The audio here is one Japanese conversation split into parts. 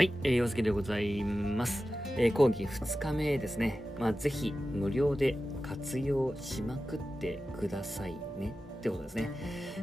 はい、えー、洋介でございます。えー、講義2日目ですね。まあ、ぜひ無料で活用しまくってくださいねってことですね。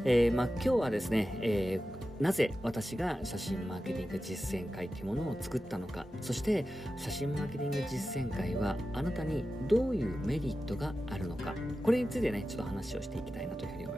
えー、まあ、今日はですね、えーなぜ私が写真マーケティング実践会というものを作ったのかそして写真マーケティング実践会はあなたにどういうメリットがあるのかこれについてねちょっと話をしていきたいなというふうに思います、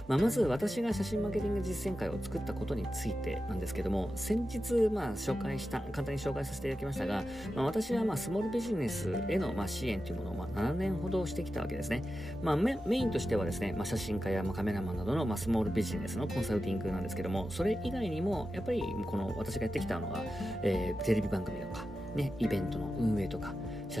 まあ、まず私が写真マーケティング実践会を作ったことについてなんですけども先日まあ紹介した簡単に紹介させていただきましたが、まあ、私はまあスモールビジネスへのまあ支援というものをまあ7年ほどしてきたわけですね、まあ、メインとしてはですね、まあ、写真家やまあカメラマンなどのまあスモールビジネスのコンサルティングなんですけどもそれ以外にもやっぱりこの私がやってきたのは、えー、テレビ番組とかね、イベントの運営とか写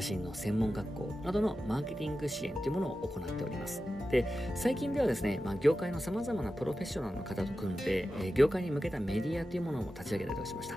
真の専門学校などのマーケティング支援というものを行っております。で、最近ではですね、まあ、業界の様々なプロフェッショナルの方と組んで、えー、業界に向けたメディアというものも立ち上げたりとしました。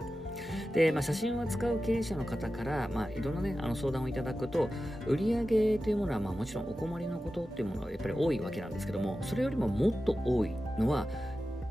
で、まあ、写真を扱う経営者の方から、まあ、いろんなね、あの相談をいただくと、売上というものは、まあ、もちろんお困りのことっていうものはやっぱり多いわけなんですけども、それよりももっと多いのは、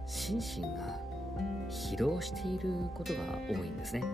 心身が疲労していることが多いんですね。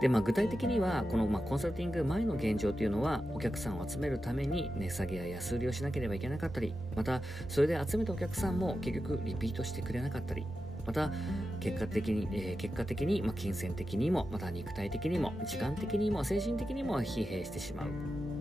で、まあ、具体的には、この、まあ、コンサルティング前の現状というのは、お客さんを集めるために値下げや安売りをしなければいけなかったり、また、それで集めたお客さんも結局リピートしてくれなかったり、また、結果的に、えー、結果的に、まあ、金銭的にも、また肉体的にも、時間的にも、精神的にも疲弊してしまう。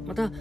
また、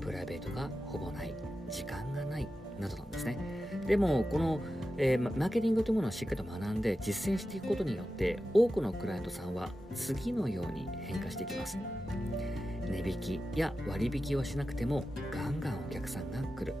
プライベートがほぼない、時間がない、などなんですね。でも、この、えー、マーケティングというものをしっかりと学んで実践していくことによって多くのクライアントさんは次のように変化していきます。値引きや割引をしなくてもガンガンお客さんが来る。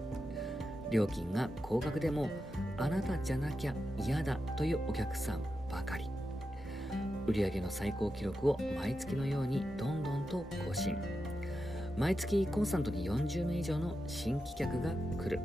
料金が高額でもあなたじゃなきゃ嫌だというお客さんばかり。売上の最高記録を毎月のようにどんどんと更新。毎月コンスタントに40名以上の新規客が来る。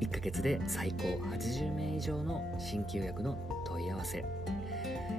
1ヶ月で最高80名以上の新規予約の問い合わせ。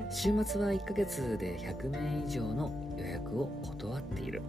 週末は1ヶ月で100名以上の予約を断っている。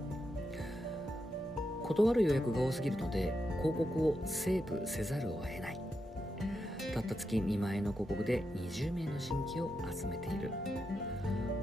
断る予約が多すぎるので広告をセーブせざるを得ない。たった月2万円の広告で20名の新規を集めている。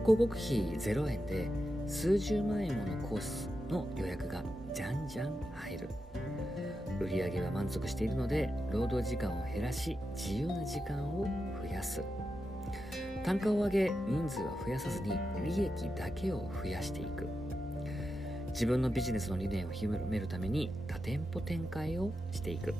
広告費0円で数十万円ものコースの予約がじゃんじゃん入る。売り上げは満足しているので労働時間を減らし自由な時間を増やす。単価を上げ人数は増やさずに利益だけを増やしていく。自分のビジネスの理念を広めるために多店舗展開をしていく。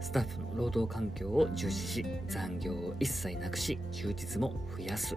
スタッフの労働環境を重視し残業を一切なくし休日も増やす。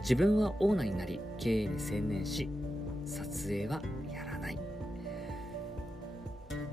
自分はオーナーになり経営に専念し撮影は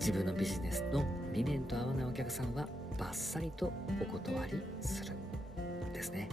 自分のビジネスの理念と合わないお客さんはバッサリとお断りするですね、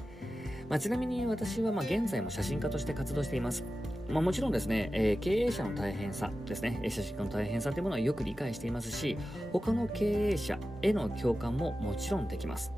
まあ、ちなみに私はま現在も写真家として活動していますまあ、もちろんですね、えー、経営者の大変さですね、写真家の大変さというものはよく理解していますし、他の経営者への共感ももちろんできます。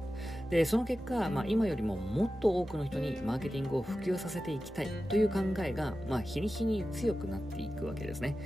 でその結果、まあ、今よりももっと多くの人にマーケティングを普及させていきたいという考えが、まあ、日に日に強くなっていくわけですね。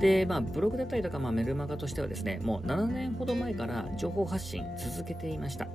で、まあ、ブログだったりとか、まあ、メルマガとしてはですね、もう7年ほど前から情報発信続けていました。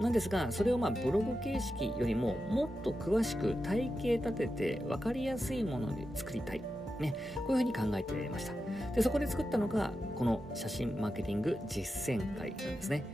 なんですが、それをまあブログ形式よりももっと詳しく体系立てて分かりやすいもので作りたい。ね、こういうふうに考えてました。で、そこで作ったのが、この写真マーケティング実践会なんですね。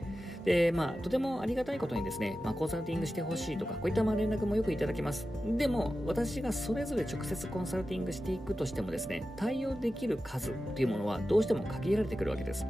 で、まあ、とてもありがたいことにですね、まあ、コンサルティングしてほしいとか、こういったまあ連絡もよくいただきます。でも、私がそれぞれ直接コンサルティングしていくとしてもですね、対応できる数というものはどうしても限られてくるわけです。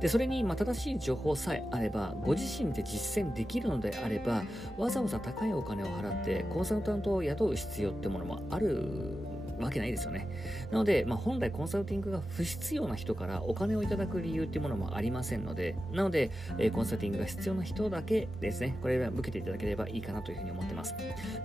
で、それに、まあ、正しい情報さえあれば、ご自身で実践できるのであれば、わざわざ高いお金を払って、コンサルタントを雇う必要ってものもあるわけないですよね。なので、まあ、本来コンサルティングが不必要な人からお金をいただく理由っていうものもありませんので、なので、えー、コンサルティングが必要な人だけですね、これは受けていただければいいかなというふうに思ってます。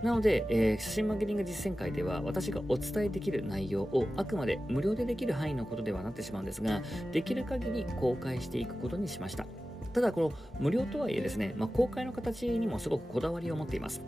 なので、えー、写真マーケティング実践会では私がお伝えできる内容をあくまで無料でできる範囲のことではなってしまうんですが、できる限り公開していくことにしました。ただこの無料とはいえですね、まあ、公開の形にもすごくこだわりを持っています。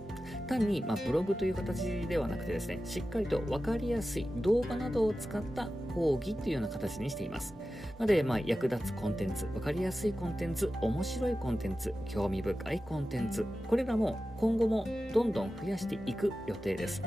単に、ま、ブログという形ではなくてですねしっかりと分かりやすい動画などを使った講義というような形にしています。なので、ま、役立つコンテンツ分かりやすいコンテンツ面白いコンテンツ興味深いコンテンツこれらも今後もどんどん増やしていく予定です。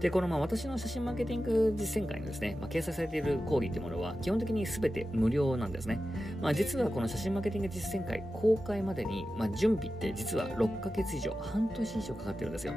でこのまあ私の写真マーケティング実践会のですね、まあ、掲載されている講義というものは基本的に全て無料なんですね、まあ、実はこの写真マーケティング実践回公開までに、まあ、準備って実は6ヶ月以上半年以上かかってるんですよ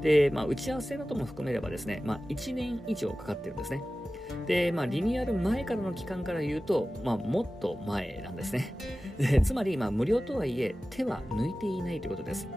で、まあ、打ち合わせなども含めればですね、まあ、1年以上かかってるんですねで、まあ、リニューアル前からの期間から言うと、まあ、もっと前なんですね。でつまり、まあ、無料とはいえ、手は抜いていないということです。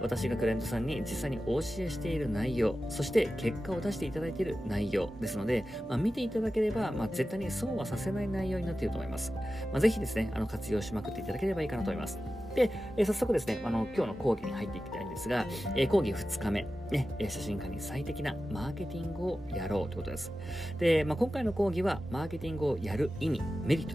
私がクライアントさんに実際にお教えしている内容、そして結果を出していただいている内容ですので、まあ、見ていただければ、まあ、絶対に損はさせない内容になっていると思います。まあ、ぜひですね、あの活用しまくっていただければいいかなと思います。で、えー、早速ですね、あの今日の講義に入っていきたいんですが、えー、講義2日目、ね、写真家に最適なマーケティングをやろうということです。で、まあ、今回の講義は、マーケティングをやる意味、メリット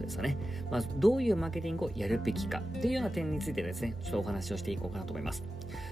ですよね。まあ、どういうマーケティングをやるべきかっていうような点についてですね、ちょっとお話をしていこうかなと思います。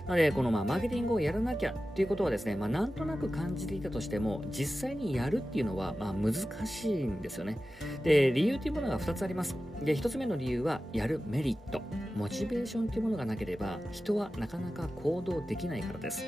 なので、このまあマーケティングをやらなきゃっていうことはですね、まあ、なんとなく感じていたとしても、実際にやるっていうのは、まあ、難しいんですよね。で、理由というものが2つあります。で、1つ目の理由は、やるメリット。モチベーションというものがなければ、人はなかなか行動できないからです。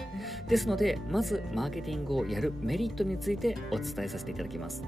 ですので、まず、マーケティングをやるメリットについてお伝えさせていただきます。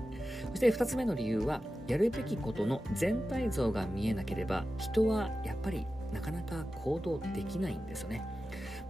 そして2つ目の理由は、やるべきことの全体像が見えなければ、人はやっぱりなかなか行動できないんですよね。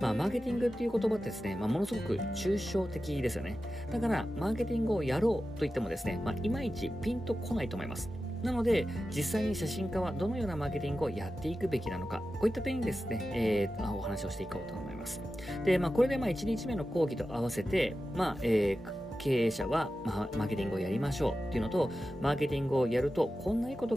まあ、マーケティングっていう言葉ってですね、まあ、ものすごく抽象的ですよね。だから、マーケティングをやろうと言ってもですね、まあ、いまいちピンとこないと思います。なので、実際に写真家はどのようなマーケティングをやっていくべきなのか、こういった点にですね、えー、お話をしていこうと思います。で、まあ、これでまあ1日目の講義と合わせて、まあ、えー経営者は、まあ、マーケティングをやりましょうっていうのと、マーケティングをやるとこんないいこと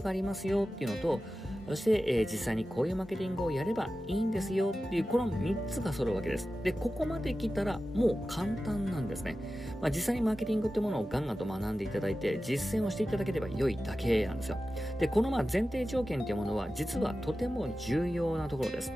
がありますよっていうのと、そして、えー、実際にこういうマーケティングをやればいいんですよっていう、この3つが揃うわけです。で、ここまで来たらもう簡単なんですね。まあ、実際にマーケティングってものをガンガンと学んでいただいて、実践をしていただければ良いだけなんですよ。で、このまあ前提条件っていうものは、実はとても重要なところです。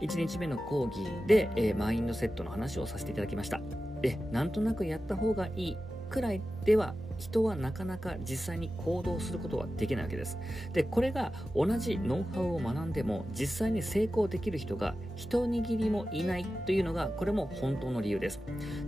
1日目の講義で、えー、マインドセットの話をさせていただきました。で、なんとなくやった方がいいくらいでは人はなかなか実際に行動することはできないわけです。で、これが同じノウハウを学んでも実際に成功できる人が一握りもいないというのがこれも本当の理由です。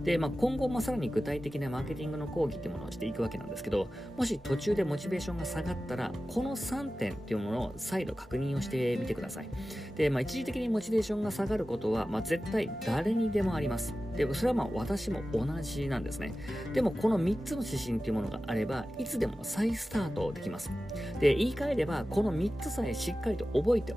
で、まあ、今後もさらに具体的なマーケティングの講義っていうものをしていくわけなんですけど、もし途中でモチベーションが下がったら、この3点っていうものを再度確認をしてみてください。で、まあ、一時的にモチベーションが下がることは、まあ、絶対誰にでもあります。で、それはまあ私も同じなんですね。でもこの3つの指針というものがあれば、いつでも再スタートできます。で、言い換えれば、この3つさえしっかりと覚えて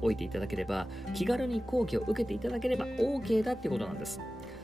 おいていただければ、気軽に講義を受けていただければ OK だっていうことなんです。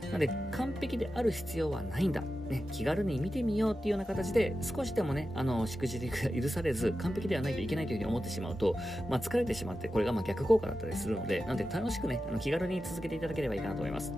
なので、完璧である必要はないんだ。ね、気軽に見てみようっていうような形で、少しでもね、あの、しくじりが許されず、完璧ではないといけないというふうに思ってしまうと、まあ、疲れてしまって、これがま逆効果だったりするので、なので、楽しくね、あの気軽に続けていただければいいかなと思います。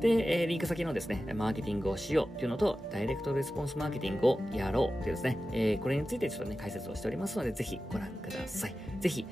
で、えー、リンク先のですね、マーケティングをしようっていうのと、ダイレクトレスポンスマーケティングをやろうっていうですね、えー、これについてちょっとね、解説をしておりますので、ぜひご覧ください。ぜひ、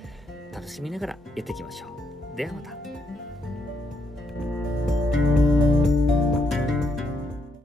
楽しみながらやっていきましょう。ではまた。